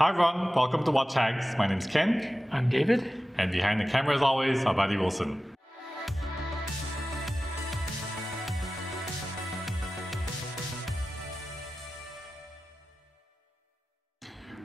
Hi everyone, welcome to Watch Hags. My name is Ken. I'm David. And behind the camera as always, our buddy Wilson.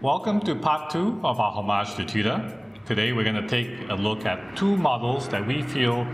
Welcome to part two of our homage to Tudor. Today we're going to take a look at two models that we feel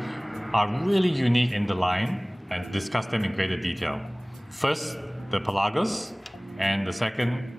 are really unique in the line and discuss them in greater detail. First, the Pelagos, and the second,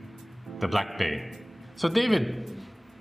the Black Bay. So David,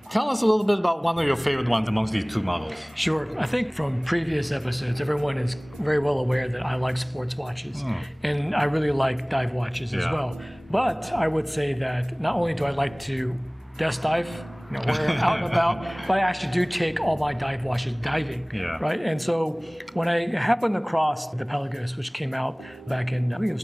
Tell us a little bit about one of your favorite ones amongst these two models. Sure. I think from previous episodes, everyone is very well aware that I like sports watches. Mm. And I really like dive watches yeah. as well. But I would say that not only do I like to desk dive, you know, we're out and about, but I actually do take all my dive watches diving. Yeah. Right. And so when I happened across the Pelagos, which came out back in I think it was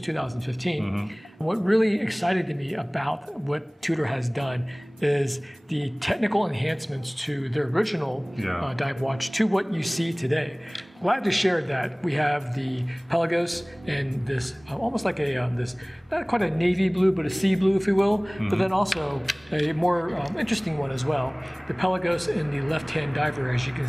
2015, mm-hmm. What really excited me about what Tudor has done is the technical enhancements to their original yeah. uh, dive watch to what you see today glad to share that we have the Pelagos in this uh, almost like a um, this not quite a navy blue but a sea blue if you will mm-hmm. but then also a more um, interesting one as well the Pelagos in the left hand diver as you can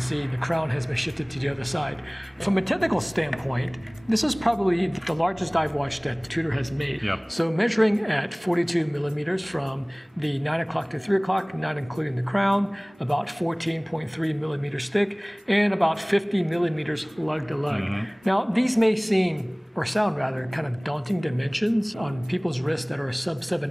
see the crown has been shifted to the other side from a technical standpoint this is probably the largest dive watch that Tudor has made yep. so measuring at 42 millimeters from the 9 o'clock to 3 o'clock not including the crown about 14.3 millimeters thick and about 50 millimeters lug to lug. Mm-hmm. Now, these may seem, or sound rather, kind of daunting dimensions on people's wrists that are sub seven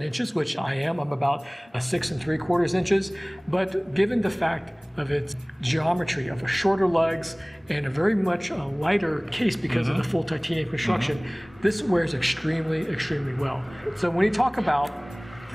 inches, which I am. I'm about a six and three quarters inches. But given the fact of its geometry of a shorter lugs and a very much a lighter case because mm-hmm. of the mm-hmm. full titanium construction, mm-hmm. this wears extremely, extremely well. So when you talk about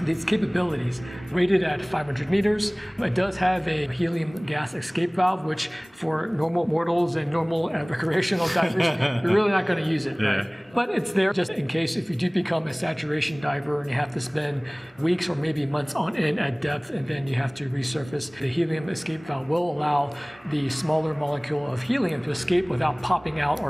these capabilities rated at 500 meters. It does have a helium gas escape valve, which for normal mortals and normal uh, recreational divers, you're really not going to use it. Yeah. Right? But it's there just in case if you do become a saturation diver and you have to spend weeks or maybe months on end at depth and then you have to resurface. The helium escape valve will allow the smaller molecule of helium to escape without popping out or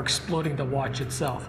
exploding the watch itself.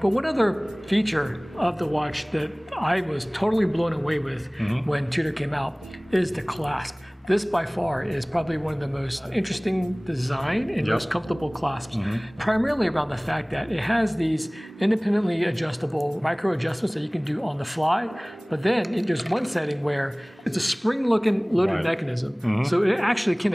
But one other feature of the watch that I was totally blown away with mm-hmm. when Tudor came out is the clasp. This by far is probably one of the most interesting design and yep. most comfortable clasps, mm-hmm. primarily around the fact that it has these independently adjustable micro adjustments that you can do on the fly. But then there's one setting where it's a spring looking loaded right. mechanism. Mm-hmm. So it actually can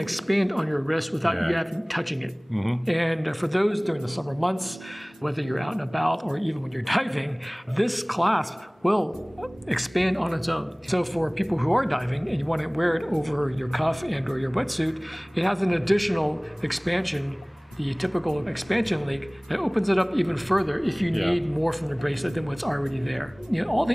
expand on your wrist without yeah. you having touching it. Mm-hmm. And for those during the summer months, whether you're out and about or even when you're diving, this clasp will expand on its own. So for people who are diving and you want to wear it over your cuff and or your wetsuit, it has an additional expansion the typical expansion leak that opens it up even further if you yeah. need more from the bracelet than what's already there. You know, all the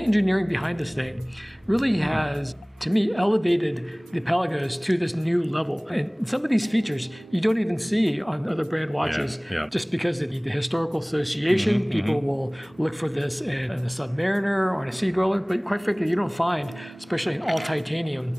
engineering behind this thing really has to me elevated the Pelagos to this new level. And some of these features you don't even see on other brand watches yeah, yeah. just because of the, the historical association. Mm-hmm, people mm-hmm. will look for this in, in a Submariner or in a Sea Dweller, but quite frankly, you don't find, especially in all titanium,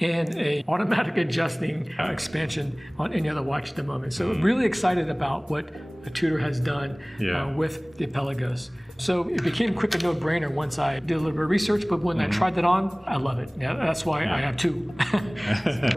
and a automatic adjusting expansion on any other watch at the moment. So mm. really excited about what the Tudor has done yeah. uh, with the Pelagos. So it became quick a no-brainer once I did a little bit of research, but when mm-hmm. I tried that on, I love it. Yeah, that's why yeah. I have two.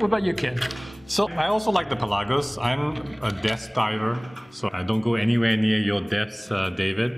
what about you, Ken? So I also like the Pelagos. I'm a desk diver, so I don't go anywhere near your depths, uh, David.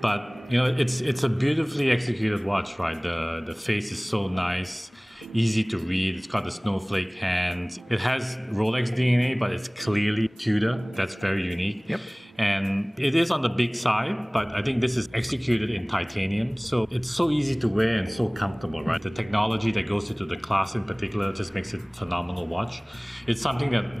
But you know, it's it's a beautifully executed watch, right? The the face is so nice easy to read. It's got the snowflake hands. It has Rolex DNA, but it's clearly Tudor. That's very unique. Yep. And it is on the big side, but I think this is executed in titanium. So it's so easy to wear and so comfortable, right? The technology that goes into the class in particular just makes it phenomenal watch. It's something that,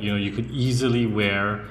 you know, you could easily wear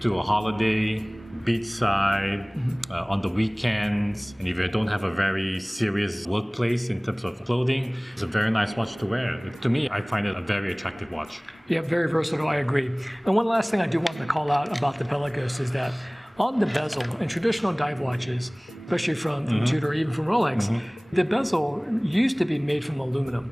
to a holiday, beachside, mm-hmm. uh, on the weekends, and if you don't have a very serious workplace in terms of clothing, it's a very nice watch to wear. To me, I find it a very attractive watch. Yeah, very versatile. I agree. And one last thing I do want to call out about the Pelagos is that on the bezel, in traditional dive watches, especially from, from Tudor or even from Rolex. Mm-hmm. The bezel used to be made from aluminum.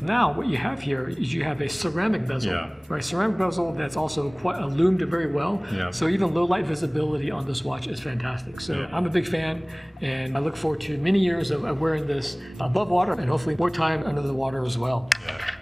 Now, what you have here is you have a ceramic bezel, Yeah. right? Ceramic bezel that's also quite illumined very well. Yeah. So even low light visibility on this watch is fantastic. So Yeah. I'm a big fan, and I look forward to many years of, of wearing this above water and hopefully more time under the water as well.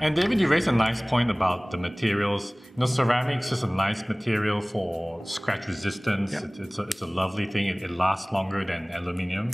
And David, you raised a nice point about the materials. You know, ceramics is a nice material for scratch resistance. Yeah. It, it's, a, it's a lovely thing. It, it lasts longer than aluminium.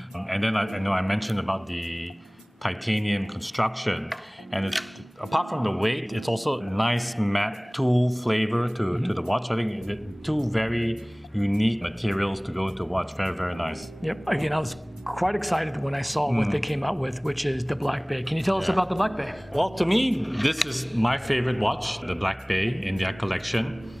Um, and then I, I know I mentioned about the titanium construction. And it's, apart from the weight, it's also a nice matte tool flavor to, to the watch. I think it, two very unique materials to go to watch. Very, very nice. Yep. Again, I was quite excited when I saw what they came out with, which is the Black Bay. Can you tell us about the Black Bay? Well, to me, this is my favorite watch, the Black Bay in their collection.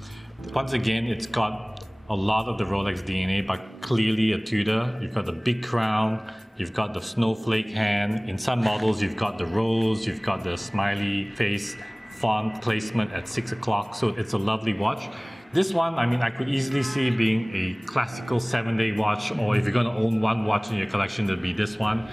Once again, it's got a lot of the Rolex DNA, but clearly a Tudor. You've got the big crown, you've got the snowflake hand. In some models, you've got the rose, you've got the smiley face font placement at six o'clock. So it's a lovely watch. This one, I mean, I could easily see being a classical seven-day watch, or if you're going to own one watch in your collection, it'd be this one.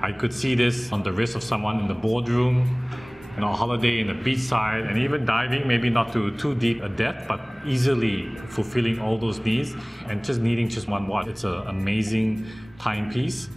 I could see this on the wrist of someone in the boardroom, you know, holiday in the beachside, and even diving, maybe not to too deep a depth, but easily fulfilling all those needs, and just needing just one watch. It's an amazing timepiece.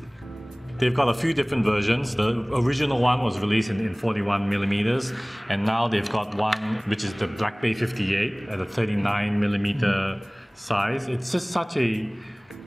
They've got a few different versions. The original one was released in, in 41 millimeters, and now they've got one which is the Black Bay 58 at a 39 millimeter size. It's just such a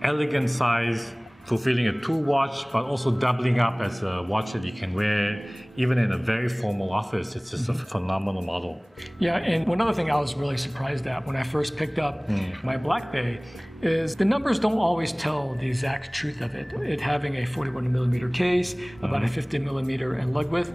elegant size, fulfilling a two watch, but also doubling up as a watch that you can wear even in a very formal office. It's just a mm-hmm. phenomenal model. Yeah, and one other thing I was really surprised at when I first picked up mm. my Black Bay is the numbers don't always tell the exact truth of it. It having a 41 millimeter case, about a mm-hmm. 50 millimeter in lug width.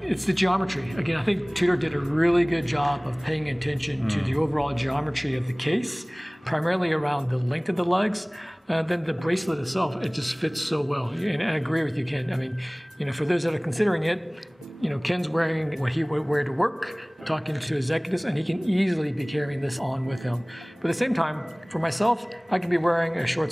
It's the geometry. Again, I think Tudor did a really good job of paying attention to mm. the overall geometry of the case, primarily around the length of the lugs. Uh, then the bracelet itself, it just fits so well. And I agree with you, Ken. I mean, you know, for those that are considering it, you know, Ken's wearing what he would wear to work, talking to executives, and he can easily be carrying this on with him. But at the same time, for myself, I could be wearing a short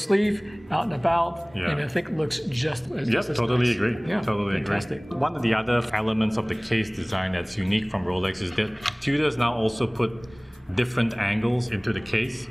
sleeve out and about, Yeah. and I think it looks just as Yep, just totally nice. agree. Yeah, totally fantastic. agree. One of the other elements of the case design that's unique from Rolex is that Tudor's now also put different angles into the case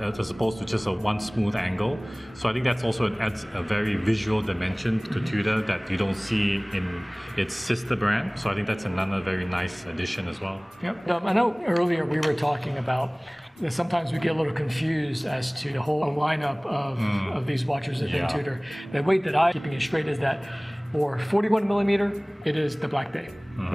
uh, as opposed to just a one smooth angle. So I think that's also adds a very visual dimension to Tudor that you don't see in its sister brand. So I think that's another very nice addition as well. Yep. Um, I know earlier we were talking about that sometimes we get a little confused as to the whole lineup of, of these watches at Hmm. Yeah. Tudor. The weight that I'm keeping it straight is that for 41 millimeter, it is the Black Bay, Mm-hmm.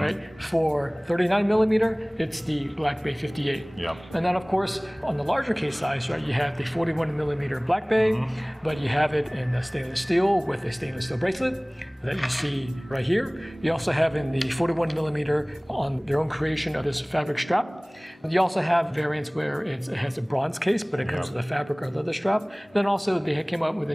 right? For 39 millimeter, it's the Black Bay 58. Yep. And then, of course, on the larger case size, right, you have the 41 millimeter Black Bay, Mm-hmm. but you have it in the stainless steel with a stainless steel bracelet that you see right here. You also have in the 41 millimeter on their own creation of this fabric strap. You also have variants where it's, it has a bronze case, but it comes with a fabric or leather strap. Then also they came up with a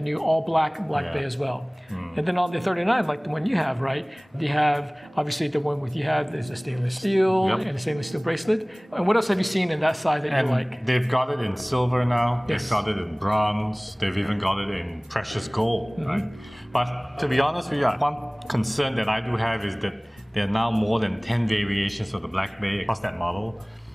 new all black Black Yeah. Bay as well. And then on the 39, like the one you have, right? they have obviously the one with you have is a stainless steel Yep. and a stainless steel bracelet. And what else have you seen in that side that And you like? they've got it in silver now. Yes. They've got it in bronze. They've even got it in precious gold, Mm-hmm. right? But to be honest with you, one concern that I do have is that there are now more than 10 variations of the Black Bay across that model.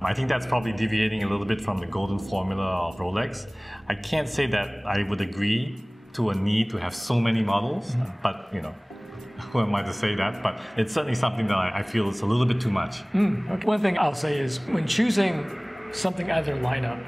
I think that's probably deviating a little bit from the golden formula of Rolex. I can't say that I would agree to a need to have so many models, Mm-hmm. but you know, who am I to say that? But it's certainly something that I, I feel is a little bit too much. Okay. One thing I'll say is when choosing something out of their lineup,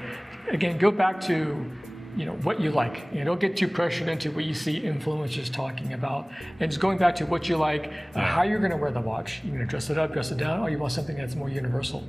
again, go back to you know what you like. You know, don't get too pressured into what you see influencers talking about, and just going back to what you like, uh, how you're going to wear the watch. You're going to dress it up, dress it down, or you want something that's more universal.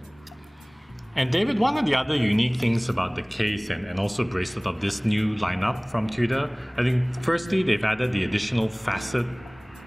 And David, one of the other unique things about the case and, and also bracelet of this new lineup from Tudor, I think firstly they've added the additional facet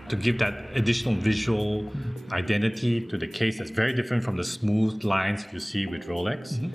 to give that additional visual identity to the case that's very different from the smooth lines you see with Rolex.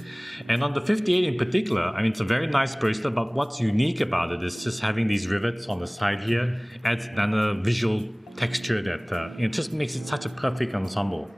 And on the 58 in particular, I mean, it's a very nice bracelet, but what's unique about it is just having these rivets on the side here adds another visual texture that uh, it just makes it such a perfect ensemble.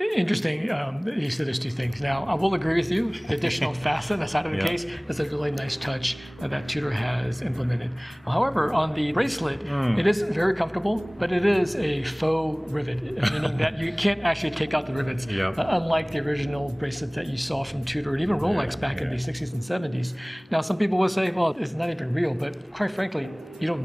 Interesting. Um, you said there's two things. Now, I will agree with you. The additional facet on the side of the Yeah. case is a really nice touch that Tudor has implemented. However, on the bracelet, Hmm. it isn't very comfortable, but it is a faux rivet, meaning that you can't actually take out the rivets, Yeah. uh, unlike the original bracelets that you saw from Tudor and even Rolex back in the 60s and 70s. Now, some people will say, well, it's not even real, but quite frankly, you don't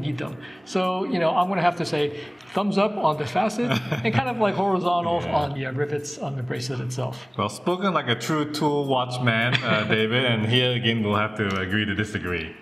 need them. So, you know, I'm going to have to say thumbs up on the facet and kind of like horizontal on the uh, on the bracelet itself. Well, spoken like a true tool watchman, uh, David, and here again we'll have to agree to disagree.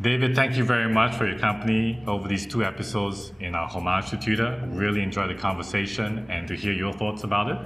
David, thank you very much for your company over these two episodes in our homage to Tudor. Really enjoyed the conversation and to hear your thoughts about it.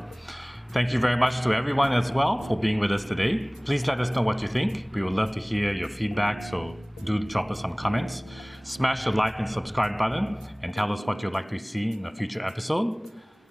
Thank you very much to everyone as well for being with us today. Please let us know what you think. We would love to hear your feedback, so do drop us some comments. Smash the like and subscribe button and tell us what you'd like to see in a future episode.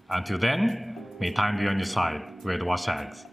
Until then, may time be on your side. We're the Watch Hags.